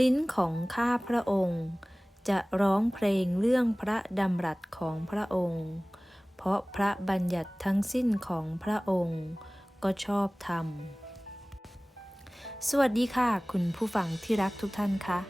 ลิ้นของข้าพระองค์ จะร้องเพลงเรื่องพระดำรัสของพระองค์ เพราะพระบัญญัติทั้งสิ้นของพระองค์ ก็ชอบธรรม สวัสดีค่ะ คุณผู้ฟังที่รักทุกท่านคะ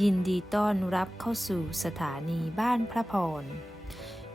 ยินดีต้อนรับเข้าสู่สถานีบ้านพระพร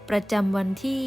ประจำวันที่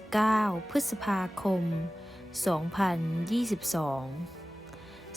19 พฤษภาคม 2022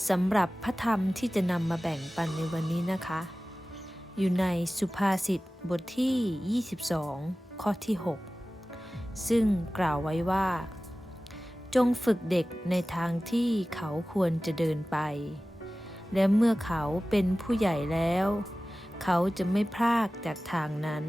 สำหรับพระธรรมที่จะนำมาแบ่งปันในวันนี้นะคะ อยู่ในสุภาษิตบทที่ 22 ข้อที่ 6 ซึ่งกล่าวไว้ว่า จงฝึกเด็กในทางที่เขาควรจะเดินไป และเมื่อเขาเป็นผู้ใหญ่แล้ว เขาจะไม่พลากจากทางนั้น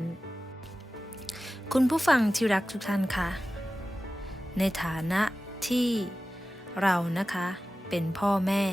คุณผู้ฟังที่รักทุกท่านคะในฐานะที่เรานะคะ เป็นพ่อแม่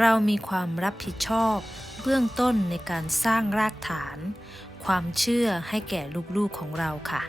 เรามีความรับผิดชอบ เบื้องต้นในการสร้างรากฐาน ความเชื่อให้แก่ลูกๆของเราค่ะ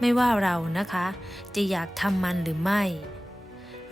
ไม่ว่าเรานะคะ จะอยากทำมันหรือไม่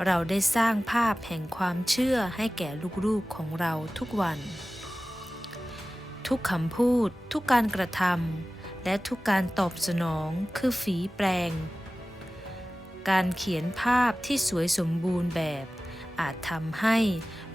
เราได้สร้างภาพแห่งความเชื่อให้แก่ลูกๆของเราทุกวัน ทุกคำพูด ทุกการกระทำและทุกการตอบสนองคือฝีแปลง การเขียนภาพที่สวยสมบูรณ์แบบ อาจทำให้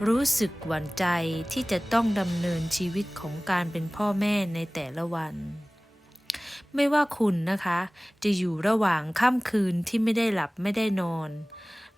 รู้สึกหวั่นใจที่จะต้องดำเนินชีวิตของการเป็นพ่อแม่ในแต่ละวัน ไม่ว่าคุณนะคะ จะอยู่ระหว่างค่ำคืนที่ไม่ได้หลับไม่ได้นอน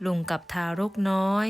ลงกับทารกน้อย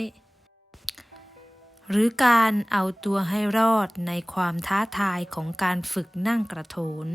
หรือการเอาตัวให้รอดในความท้าทายของการฝึกนั่งกระโถน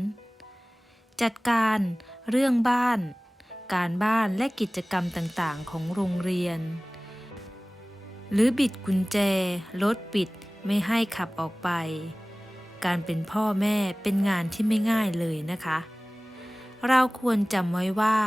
จัดการเรื่องบ้าน การบ้านและกิจกรรมต่างๆ ของโรงเรียน หรือบิดกุญแจรถปิดไม่ให้ขับออกไป การเป็นพ่อแม่เป็นงานที่ไม่ง่ายเลยนะคะ เราควรจำไว้ว่า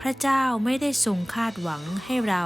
พระเจ้าไม่ได้ทรงคาดหวังให้เรา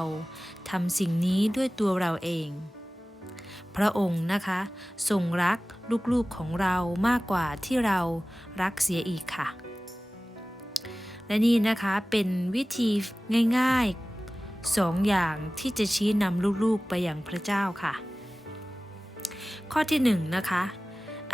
ทำสิ่งนี้ด้วยตัวเราเอง พระองค์นะคะทรงรักลูกๆของเรามากกว่าที่เรารักเสียอีกค่ะ และนี่นะคะเป็นวิธีง่ายๆสองอย่างที่จะชี้นำลูกๆไปอย่างพระเจ้าค่ะ ข้อที่หนึ่งนะคะ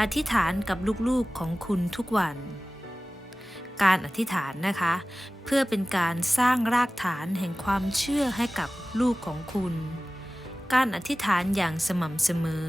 อธิษฐานกับลูกๆของคุณทุกวัน การอธิษฐานนะคะ เพื่อเป็นการสร้างรากฐานแห่งความเชื่อให้กับลูกของคุณ การอธิษฐานอย่างสม่ำเสมอ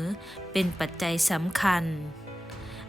เป็นปัจจัยสำคัญ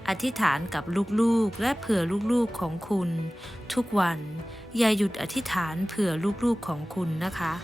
อธิษฐานกับลูกๆ และเผื่อลูกๆของคุณ ทุกวัน อย่าหยุดอธิษฐานเผื่อลูกๆของคุณนะคะ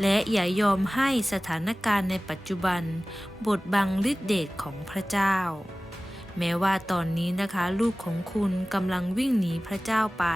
และอย่ายอมให้สถานการณ์ในปัจจุบันบดบังฤทธิเดชของพระเจ้า แม้ว่าตอนนี้นะคะลูกของคุณกำลังวิ่งหนีพระเจ้าไป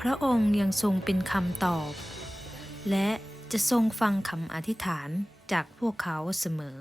พระองค์ยังทรงเป็นคำตอบ และจะทรงฟังคำอธิษฐานจากพวกเขาเสมอ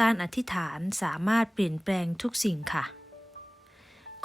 การอธิษฐานสามารถเปลี่ยนแปลงทุกสิ่งค่ะ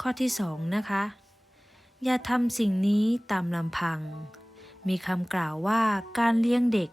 ข้อที่สองนะคะ อย่าทำสิ่งนี้ตามลำพัง มีคำกล่าวว่าการเลี้ยงเด็ก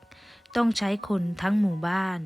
ต้องใช้คนทั้งหมู่บ้าน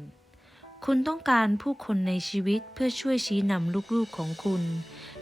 คุณต้องการผู้คนในชีวิตเพื่อช่วยชี้นำลูกๆของคุณ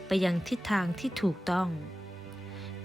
ไปยังทิศทางที่ถูกต้อง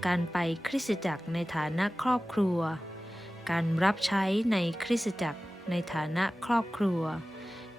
การไปคริสตจักรในฐานะครอบครัว การรับใช้ในคริสตจักรในฐานะครอบครัว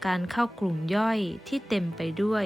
การเข้ากลุ่มย่อยที่เต็มไปด้วย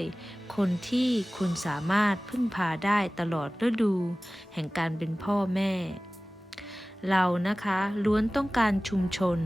คนที่คุณสามารถพึ่งพาได้ตลอดฤดู แห่งการเป็นพ่อแม่ เรานะคะล้วนต้องการชุมชน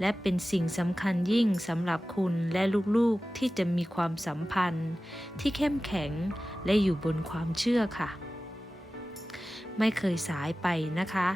และเป็นสิ่งสำคัญยิ่งสำหรับคุณและลูกๆที่จะมีความสัมพันธ์ ที่เข้มแข็งและอยู่บนความเชื่อค่ะ ไม่เคยสายไปนะคะ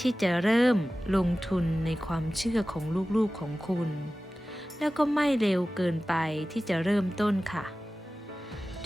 ที่จะเริ่มลงทุนในความเชื่อของลูกๆของคุณ แล้วก็ไม่เร็วเกินไปที่จะเริ่มต้นค่ะ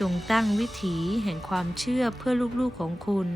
จงตั้งวิถีแห่งความเชื่อเพื่อลูกๆของคุณ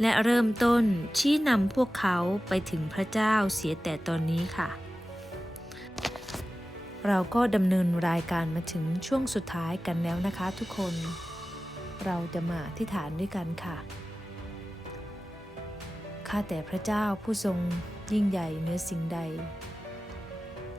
และเริ่มต้นชี้นำพวกเขาไปถึงพระเจ้าเสียแต่ตอนนี้ค่ะ เราก็ดำเนินรายการมาถึงช่วงสุดท้ายกันแล้วนะคะทุกคน เราจะมาอธิษฐานด้วยกันค่ะข้าแต่พระเจ้าผู้ทรงยิ่งใหญ่เหนือสิ่งใด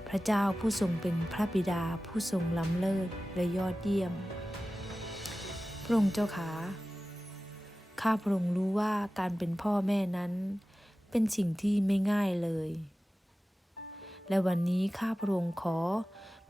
พระเจ้าผู้ทรงเป็นพระบิดาผู้ทรงล้ำเลิศและยอดเยี่ยม พระองค์เจ้าขาข้าพระองค์รู้ว่าการเป็นพ่อแม่นั้น เป็นสิ่งที่ไม่ง่ายเลย และวันนี้ข้าพระองค์ขอ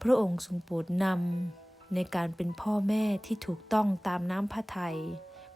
พระองค์ทรงโปรดนำในการเป็นพ่อแม่ที่ถูกต้องตามน้ำพระทัย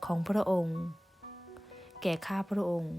ของพระองค์ แก่ข้าพระองค์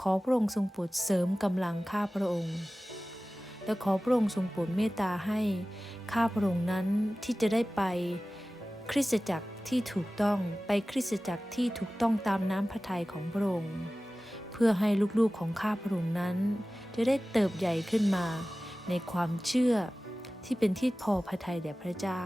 ขอพระองค์ทรงโปรดเสริมกำลังข้าพระองค์ และขอพระองค์ทรงโปรดเมตตาให้ข้าพระองค์นั้นที่จะได้ไปคริสตจักรที่ถูกต้องไปคริสตจักรที่ถูกต้องตามน้ำพระทัยของพระองค์ เพื่อให้ลูกๆของข้าพระองค์นั้น จะได้เติบใหญ่ขึ้นมา ในความเชื่อที่เป็นที่พอพระทัยแด่พระเจ้า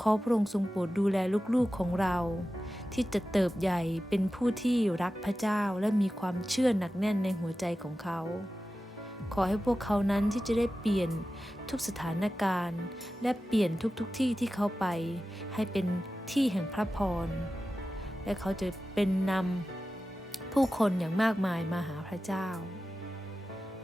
ขอพระองค์ทรงโปรดดูแลลูกๆของเรา ที่จะเติบใหญ่เป็นผู้ที่รักพระเจ้าและมีความเชื่อหนักแน่นในหัวใจของเขา ขอให้พวกเขานั้นที่จะได้เปลี่ยนทุกสถานการณ์ และเปลี่ยนทุกๆทที่ที่เขาไป ให้เป็นที่แห่งพระพร และเขาจะเป็นนำผู้คนอย่างมากมายมาหาพระเจ้า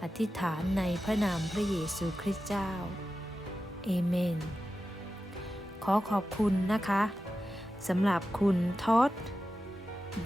อธิษฐานในพระนามพระเยซูคริสต์เจ้าเอเมน ขอขอบคุณนะคะสำหรับคุณทอด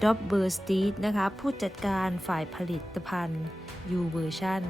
ดอบเบอร์สตีดนะคะ ผู้จัดการฝ่ายผลิตภัณฑ์ยูเวอร์ชัน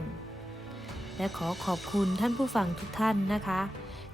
และขอขอบคุณท่านผู้ฟังทุกท่านนะคะ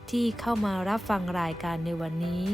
ที่เข้ามารับฟังรายการในวันนี้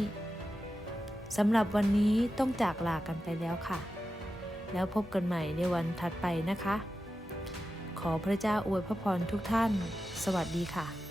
สำหรับวันนี้ต้องจากลากันไปแล้วค่ะ แล้วพบกันใหม่ในวันถัดไปนะคะ ขอพระเจ้าอวยพระพรทุกท่าน สวัสดีค่ะ